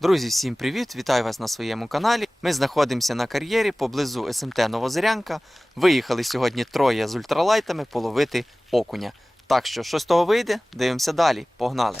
Друзі, всім привіт! Вітаю вас на своєму каналі. Ми знаходимося на кар'єрі поблизу СМТ Новозирянка. Виїхали сьогодні троє з ультралайтами половити окуня. Так що, що з того вийде, дивимося далі. Погнали.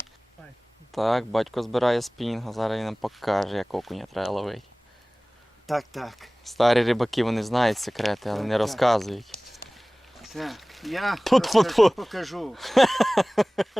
Так, батько збирає спінг, зараз він нам покаже, як окуня треба ловити. Так, так. Старі рибаки вони знають секрети, але Так, не так. розказують. Це я Тьфу-тьфу-тьфу. розкажу, покажу.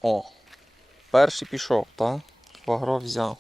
О, перший пішов, так? Швагро взяв.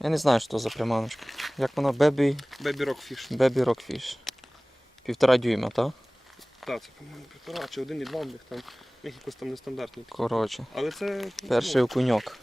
Я не знаю, що це за приманочка. Як вона бебі, Бебі Рокфіш. бебі рокфіш. Півтора дюйма, так? Так, це, по-моєму, півтора чи один і два в них там. Них якось там нестандартні. Коротше, Але це. перший окуньок.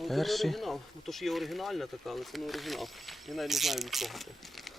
Ну, це перший. не оригінал. Ну, то ж є оригінальна така, але це не оригінал. Я навіть не знаю від кого це.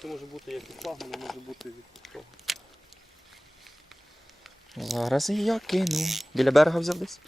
Це може бути як від флагмана, може бути від того. Зараз я кину. Біля берега взяв десь?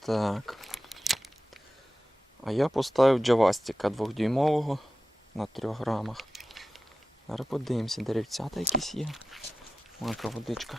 Так. А я поставив джавастика двохдюймового на 3 грамах. Зараз подивимося, деревцята якісь є. О, яка водичка.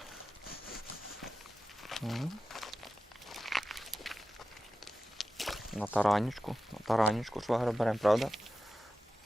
На таранючку. На таранючку швагра беремо, правда?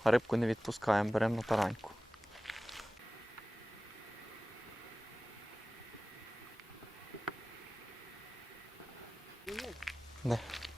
А рибку не відпускаємо, беремо на тараньку.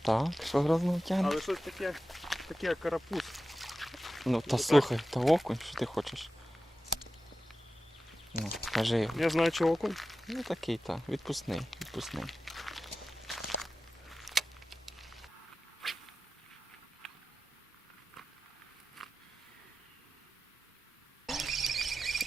Так, швагра знову тягне. Але щось таке, таке карапуз. Ну та так. слухай, та окунь, що ти хочеш? Ну, кажи. Я знаю, чи окунь. Ну такий та, відпускний, відпускний.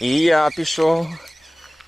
І я пішов.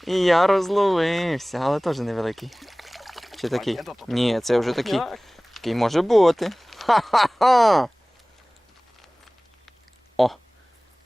І я розловився, але теж невеликий. Чи такий? Ні, це вже такий. Такий може бути. Ха-ха-ха! О!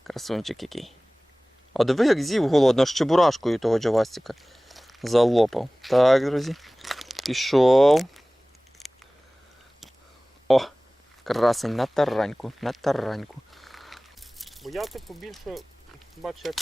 Красунчик який. А диви, як з'їв голодно, аж чебурашкою того джавастика залопав. Так, друзі. Пішов. О! Красень на тараньку, на тараньку. Бо я типу більше бачу як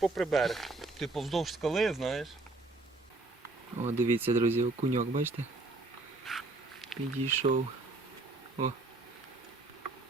попри берег. Типу вздовж скали, знаєш. О, дивіться, друзі, окуньок, бачите? Підійшов. О.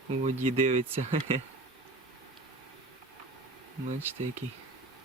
У воді дивиться. Бачите, який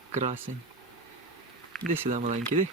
красень. Іди сюди, маленький, іди.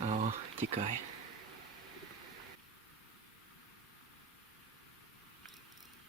О, тікає.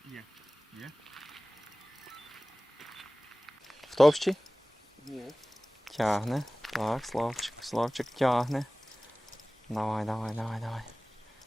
Є. Є. В товщі? Ні. Тягне. Так, Славчик, Славчик тягне. Давай, давай, давай, давай.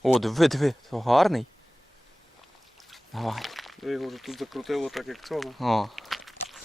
О, диви, диви, то гарний. Давай. Я його вже тут закрутило так як цього. О,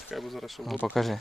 Чекай, бо зараз що ну буде. покажи.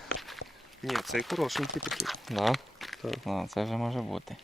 Ні, цей хорошенький такий. Да? Так. А, це вже може бути.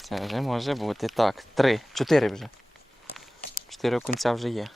Це вже може бути. Так, три, чотири вже. Чотири окунця вже є.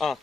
А,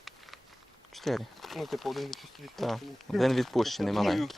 Чотири. ну типу один відпущений. Так. Один відпущений маленький.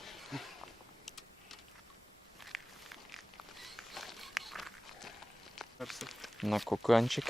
На коканчик.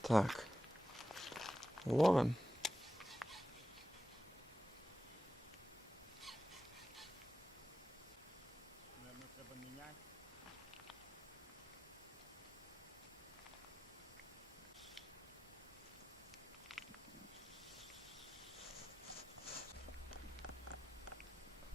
Так. Ловим.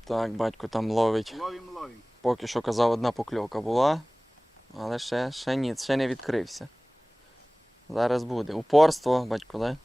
Так, батько там ловить. Ловим, ловим. Поки що казав, одна покльовка була, але ще, ще ні, ще не відкрився. Зараз буде. Упорство, батько, да?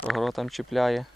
Прогро там чіпляє.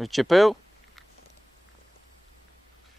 Відчепив?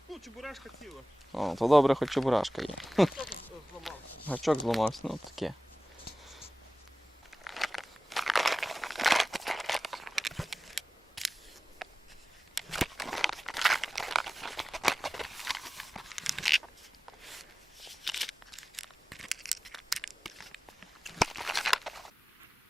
Ну, чебурашка ціла. О, то добре, хоч чебурашка є. Зламав. Гачок зламався, ну таке.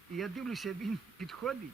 І я дивлюся, він підходить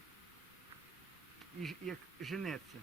і як женеться.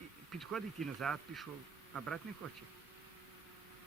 І підходить і назад пішов, а брат не хоче.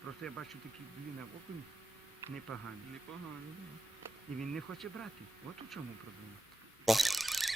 Просто я бачу такі такий блін окунь непоганий. Непогано, І він не хоче брати. От у чому проблема.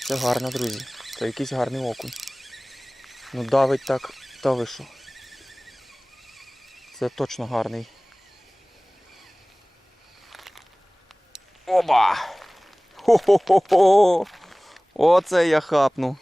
Це гарно, друзі. Це якийсь гарний окунь. Ну давить так, та ви що. Це точно гарний. Оба! Хо-хо-хо-хо! Оце я хапну.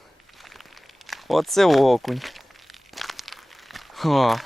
Оце окунь. Ха.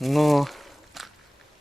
Ну.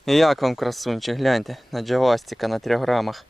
Як вам красунчик, гляньте, на джавастика на 3 грамах.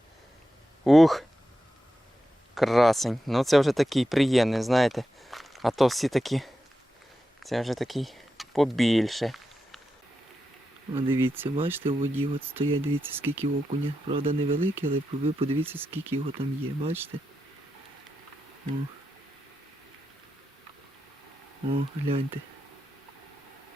Ух! Красень. Ну це вже такий приємний, знаєте. А то всі такі. Це вже такий побільше. А дивіться, бачите, в воді от стоять, дивіться, скільки окуня. Правда, невеликий, але ви подивіться, скільки його там є, бачите? О. О, гляньте.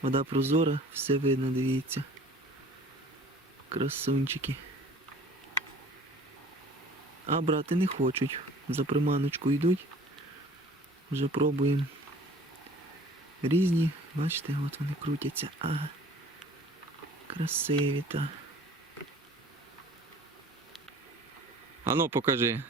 Вода прозора, все видно, дивіться. Красунчики. А брати не хочуть. За приманочку йдуть. Вже пробуємо. Різні, бачите, от вони крутяться. Ага. Красиві та. А ну покажи.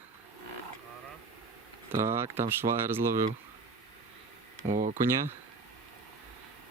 Так, там швайер зловив. Окуня.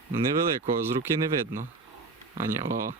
Ну невеликого, з руки не видно. А ні, о.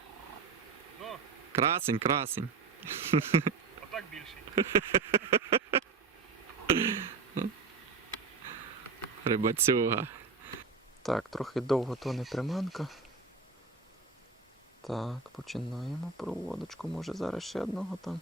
Красень, красень. Отак більший. Рибацюга. Так, трохи довго тоне приманка. Так, починаємо проводочку. Може зараз ще одного там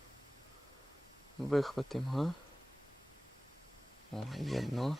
вихватимо, га? О, є дно.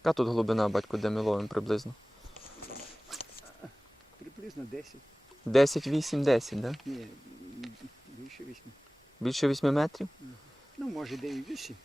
Яка тут глибина, батько, де ми ловимо приблизно? Приблизно 10. 10, 8, 10, да? Ні, більше 8. Більше 8 метрів? Ну, може, де і 8.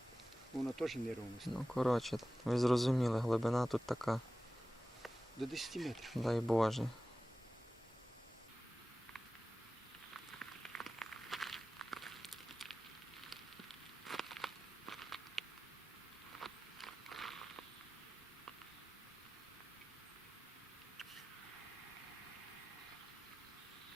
Воно теж неровно. Ну, коротше, ви зрозуміли, глибина тут така, До 10 метрів. дай Боже.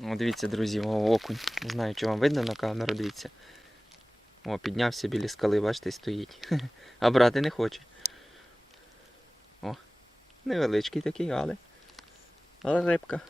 О, дивіться, друзі, о, окунь. Не знаю, чи вам видно на камеру, дивіться. О, піднявся біля скали, бачите, стоїть. А брати не хоче. Невеличкий такий, але. Але рибка.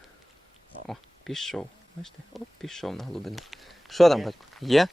О, пішов. Бачите? О, пішов на глибину. Що там, батько? Є?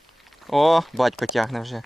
О, батько тягне вже.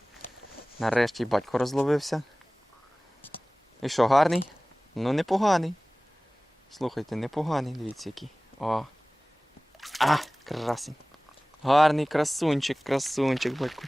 Нарешті батько розловився. І що, гарний? Ну, непоганий. Слухайте, непоганий, дивіться який. О. А, красень. Гарний красунчик, красунчик, батько.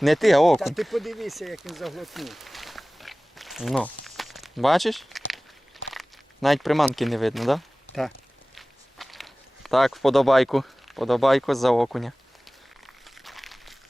Не ти, а Та ти подивися, як він заглотнув. Ну. Бачиш? Навіть приманки не видно, так? Так. Так, вподобайку. Вподобайку за окуня.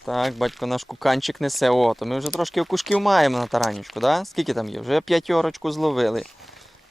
Так, батько наш куканчик несе. О, то ми вже трошки окушків маємо на таранічку, да? Скільки там є? Вже п'ятьорочку зловили.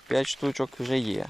П'ять штучок вже є.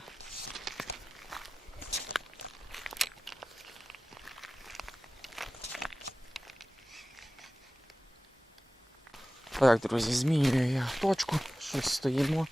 Так, друзі, змінюю я точку. Щось стоїмо,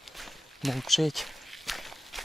мовчить.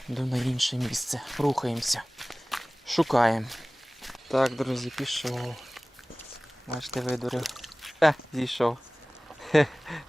Йду на інше місце. Рухаємося. Шукаємо. Так, друзі, пішов. Бачите, видурив. Е, зійшов.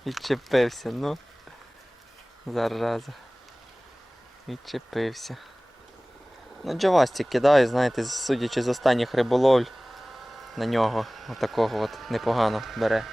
Відчепився, ну. Зараза. Відчепився. Ну, джавастик кидає, знаєте, судячи з останніх риболовль, на нього отакого от непогано бере.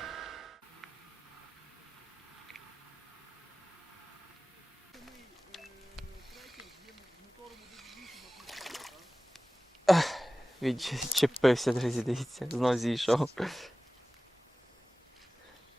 Відчепився, друзі, дивіться, знов зійшов.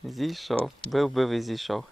Зійшов. Бив, бив і зійшов.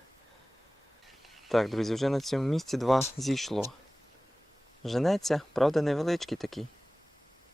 Так, друзі, вже на цьому місці два зійшло. Женеться, правда, невеличкий такий.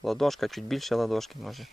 Ладошка, чуть більше ладошки може.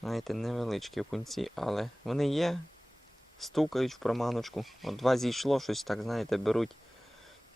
Знаєте, невеличкі окунці, але вони є, стукають в проманочку. От два зійшло, щось так, знаєте, беруть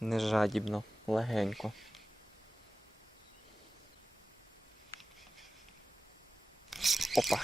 нежадібно, легенько. Опа.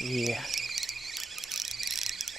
Є.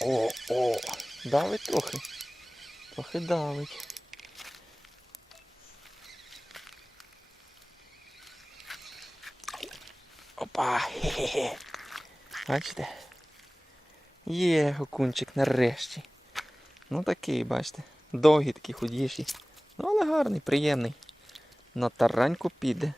О, о. Давить трохи. Трохи давить. Опа. Хе-хе-хе. Бачите? Є окунчик нарешті. Ну такий, бачите. Довгий, такий худіший. Ну, але гарний, приємний. На тараньку піде.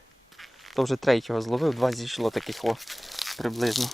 То вже третього зловив, два зійшло таких о, приблизно.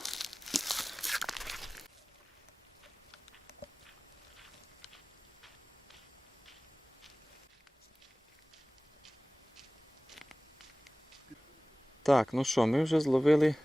Так, ну що, ми вже зловили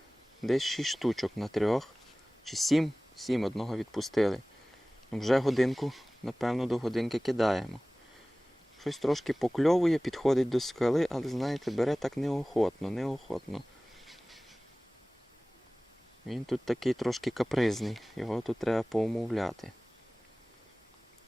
десь 6 штучок на трьох. Чи 7? 7 одного відпустили. Ну, Вже годинку, напевно, до годинки кидаємо. Щось трошки покльовує, підходить до скали, але знаєте, бере так неохотно, неохотно. Він тут такий трошки капризний, його тут треба поумовляти.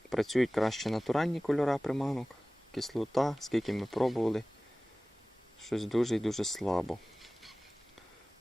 Працюють краще натуральні кольора приманок, кислота, скільки ми пробували. Щось дуже і дуже слабо.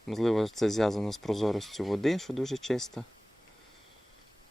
Можливо, це зв'язано з прозоростю води, що дуже чиста.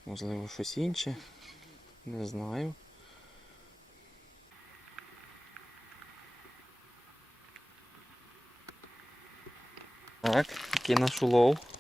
Можливо, щось інше. Не знаю. Так, який наш улов?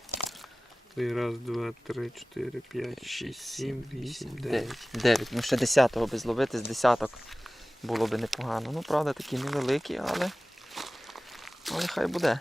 Раз, два, три, чотири, п'ять, шість, сім, вісім, дев'ять. 9. Ну ще 10-го би зловити з десяток було би непогано. Ну, правда, такі невеликі, але. Але хай буде.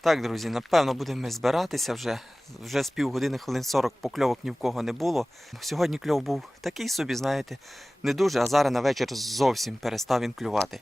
Так, друзі, напевно, будемо ми збиратися вже. Вже з півгодини, хвилин 40 покльовок ні в кого не було. Сьогодні кльов був такий собі, знаєте, не дуже, а зараз на вечір зовсім перестав він клювати.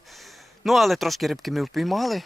Ну, але трошки рибки ми впіймали.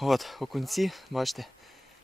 От, окунці, бачите.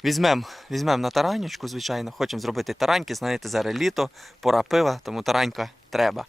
Візьмемо візьмем на таранечку, звичайно, хочемо зробити тараньки, знаєте, зараз літо, пора пива, тому таранька треба.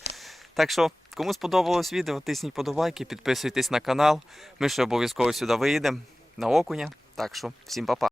Так що, кому сподобалось відео, тисніть подобайки, підписуйтесь на канал. Ми ще обов'язково сюди виїдемо на окуня. Так що, всім па-па.